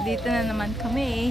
Dito na naman kami.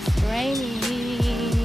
It's raining.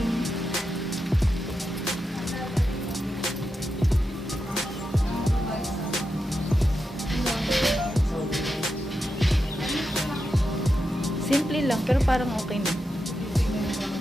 Simple lang, pero parang okay na.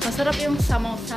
Masarap yung samosa.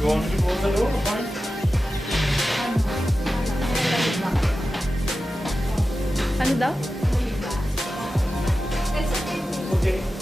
You want me to close the door? Fine. Ano daw? Okay.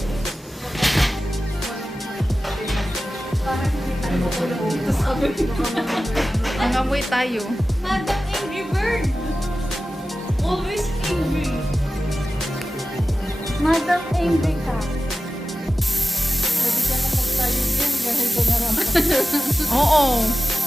Nangamoy tayo. Madam Angry Bird. Always angry. Madam Angry ka. Pwede ka na magtayo yan dahil ko naramdaman. Oo.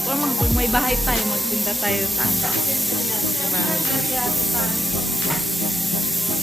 Kung mag kung may bahay tayo, magtinda tayo sa Diba?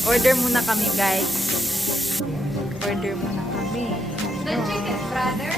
Order muna kami, guys. Order muna kami. The chicken, brother.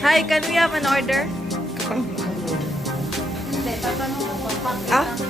Hi, can we have an order? Ah?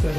Diba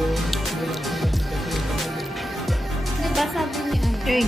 sabi ni ano? Eh.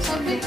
Sabi,